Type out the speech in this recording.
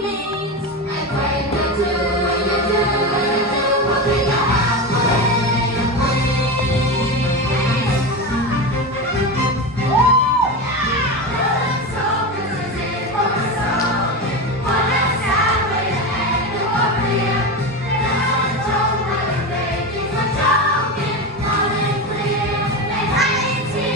feeling